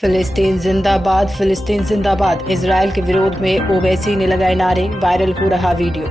फिलिस्तीन जिंदाबाद फिलिस्तीन जिंदाबाद। इसराइल के विरोध में ओवैसी ने लगाए नारे, वायरल हो रहा वीडियो।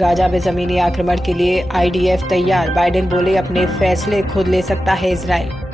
गाजा में जमीनी आक्रमण के लिए आईडीएफ तैयार। बाइडेन बोले, अपने फैसले खुद ले सकता है इसराइल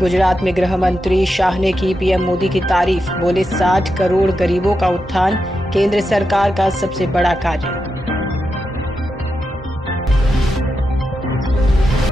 गुजरात में गृह मंत्री शाह ने की पीएम मोदी की तारीफ़, बोले 60 करोड़ गरीबों का उत्थान, केंद्र सरकार का सबसे बड़ा कार्य।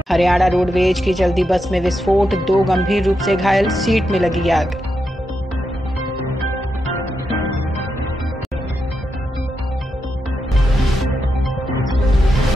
हरियाणा रोडवेज़ की जल्दी बस में विस्फोट, दो गंभीर रूप से घायल, सीट में लगी आग।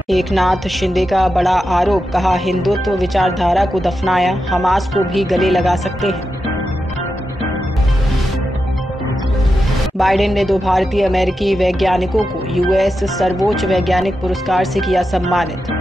एकनाथ शिंदे का बड़ा आरोप, कहा हिंदुत्व विचारधारा को दफनाया, हमास को भी गले लगा सकते हैं। बाइडेन ने दो भारतीय अमेरिकी वैज्ञानिकों को यूएस सर्वोच्च वैज्ञानिक पुरस्कार से किया सम्मानित।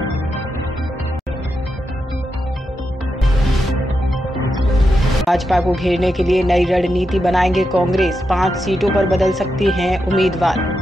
भाजपा को घेरने के लिए नई रणनीति बनाएँगे कांग्रेस, पाँच सीटों पर बदल सकती हैं उम्मीदवार।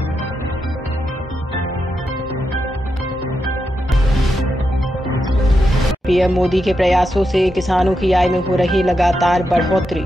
पीएम मोदी के प्रयासों से किसानों की आय में हो रही लगातार बढ़ोतरी।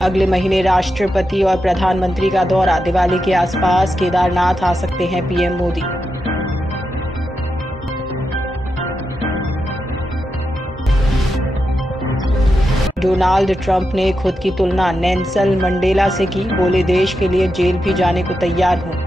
अगले महीने राष्ट्रपति और प्रधानमंत्री का दौरा। दिवाली के आसपास केदारनाथ आ सकते हैं पीएम मोदी। डोनाल्ड ट्रंप ने खुद की तुलना नेल्सन मंडेला से की। बोले, देश के लिए जेल भी जाने को तैयार हूँ।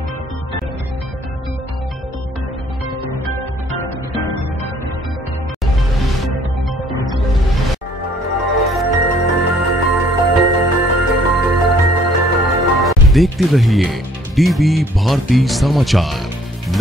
देखते रहिए डीवी भारती समाचार।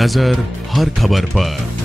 नज़र हर खबर पर।